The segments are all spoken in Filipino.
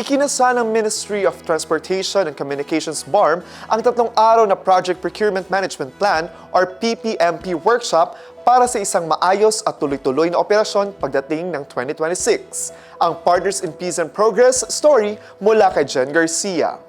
Ikinasa ng Ministry of Transportation and Communications BARM ang tatlong araw na Project Procurement Management Plan or PPMP workshop para sa isang maayos at tuloy-tuloy na operasyon pagdating ng 2026. Ang Partners in Peace and Progress story mula kay Jen Garcia.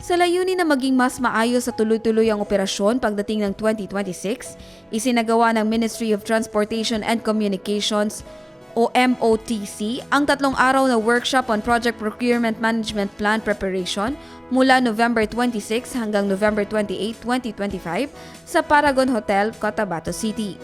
Sa layunin na maging mas maayos at tuloy-tuloy ang operasyon pagdating ng 2026, isinagawa ng Ministry of Transportation and Communications o MOTC ang tatlong araw na workshop on Project Procurement Management Plan Preparation mula November 26 hanggang November 28, 2025 sa Paragon Hotel, Cotabato City.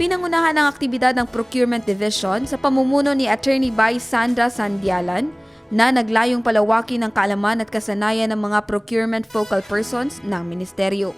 Pinangunahan ang aktibidad ng Procurement Division sa pamumuno ni Attorney Bai Sandra Sandialan na naglayong palawakin ang kaalaman at kasanayan ng mga procurement focal persons ng ministeryo.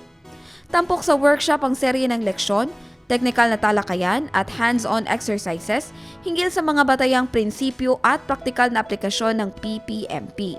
Tampok sa workshop ang serye ng leksyon, teknikal na talakayan at hands-on exercises hinggil sa mga batayang prinsipyo at praktikal na aplikasyon ng PPMP.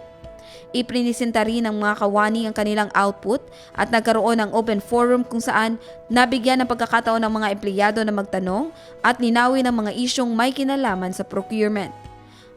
Iprinisenta rin ng mga kawani ang kanilang output at nagkaroon ng open forum kung saan nabigyan ng pagkakataon ng mga empleyado na magtanong at linawin ang mga isyong may kinalaman sa procurement.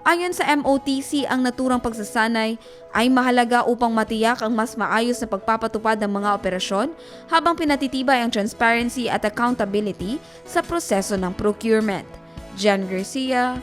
Ayon sa MOTC, ang naturang pagsasanay ay mahalaga upang matiyak ang mas maayos na pagpapatupad ng mga operasyon habang pinatitibay ang transparency at accountability sa proseso ng procurement. Jan Garcia,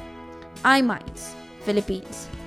iMinds, Philippines.